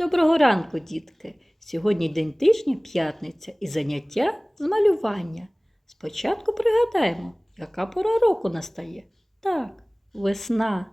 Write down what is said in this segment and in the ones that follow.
Доброго ранку, дітки! Сьогодні день тижня, п'ятниця і заняття з малювання. Спочатку пригадаємо, яка пора року настає. Так, весна.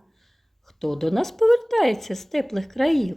Хто до нас повертається з теплих країв?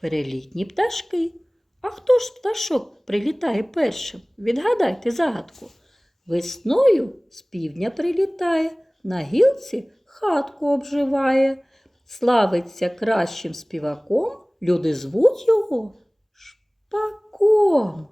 Перелітні пташки. А хто ж пташок прилітає першим? Відгадайте загадку. Весною з півдня прилітає, на гілці хатку обживає. Славиться кращим співаком, люди звуть його шпаком.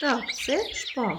Так, це шпак.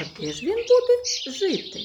А де ж він буде жити?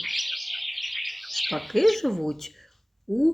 Шпаки живуть у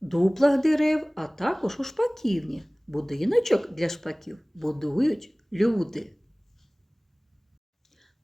дуплах дерев, а також у шпаківні. Будиночок для шпаків будують люди.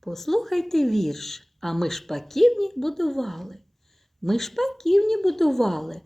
Послухайте вірш, а ми шпаківні будували. Ми шпаківні будували,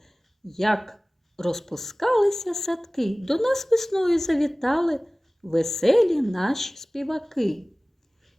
як розпускалися садки, до нас весною завітали веселі наші співаки.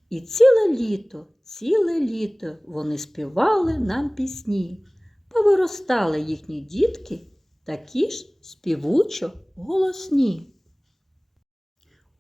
І ціле літо, ціле літо вони співали нам пісні. Повиростали їхні дітки такі ж співучо голосні.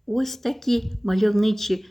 Ось такі мальовничі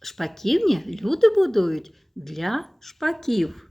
шпаківні люди будують для шпаків.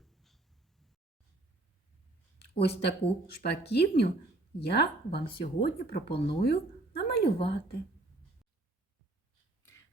Ось таку шпаківню я вам сьогодні пропоную намалювати.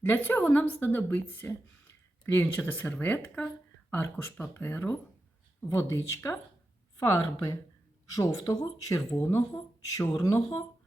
Для цього нам знадобиться клеєнчата серветка, аркуш паперу, водичка, фарби жовтого, червоного, чорного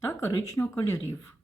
та коричневого кольорів.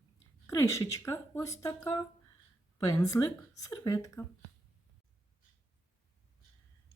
Кришечка ось така, пензлик, серветка.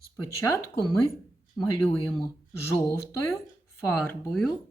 Спочатку ми малюємо жовтою фарбою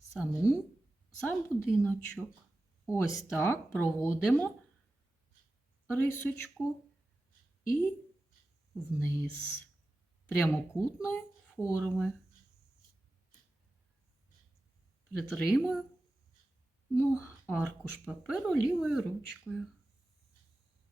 саму, сам будиночок. Ось так проводимо рисочку і вниз прямокутної форми. Притримуємо аркуш паперу лівою ручкою.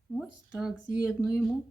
Ось так з'єднуємо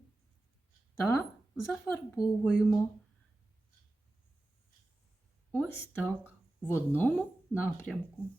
та зафарбовуємо. Ось так в одному напрямку.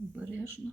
Обережно.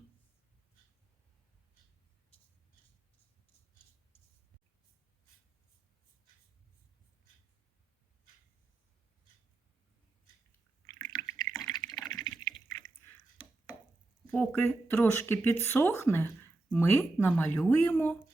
Поки трошки підсохне, ми намалюємо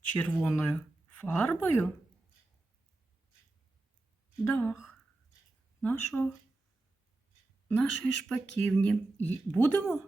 червоною фарбою дах нашого, нашої шпаківні. І будемо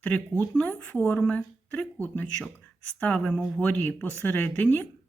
трикутної форми, трикутничок. Ставимо вгорі посередині,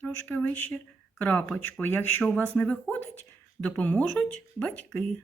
трошки вище, крапочку. Якщо у вас не виходить, допоможуть батьки.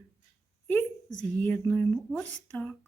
І з'єднуємо ось так.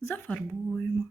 Зафарбовуємо.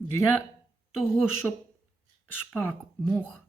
Для того, щоб шпак мог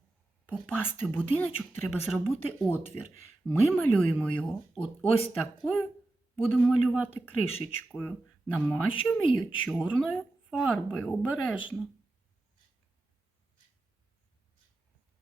попасти в будиночок, треба зробити отвір. Ми малюємо його от ось такою, будемо малювати кришечкою. Намащуємо її чорною фарбою обережно.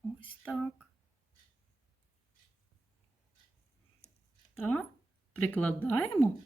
Ось так. Та прикладаємо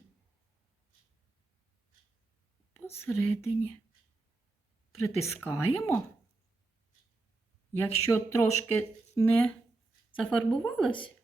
посередині. Притискаємо. Якщо трошки не зафарбувалось,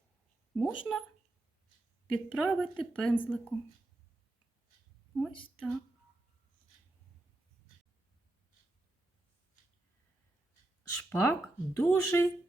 можна підправити пензликом. Ось так. Шпак дуже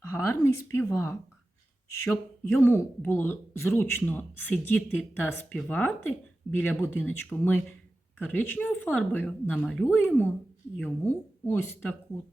гарний співак. Щоб йому було зручно сидіти та співати біля будиночку, ми коричневою фарбою намалюємо йому ось таку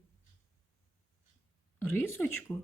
рисочку,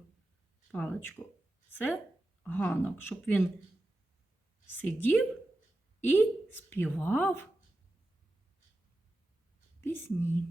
паличку. Це ганок, щоб він сидів і співав пісні.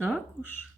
Також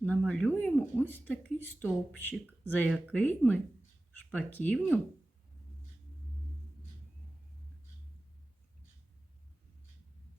намалюємо ось такий стовпчик, за який ми шпаківню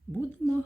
будемо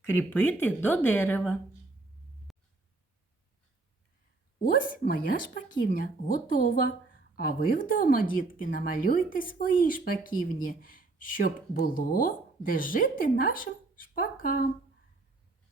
кріпити до дерева. Ось моя шпаківня готова. А ви вдома, дітки, намалюйте свої шпаківні, щоб було де жити нашим шпакам.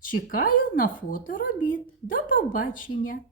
Чекаю на фото робіт. До побачення!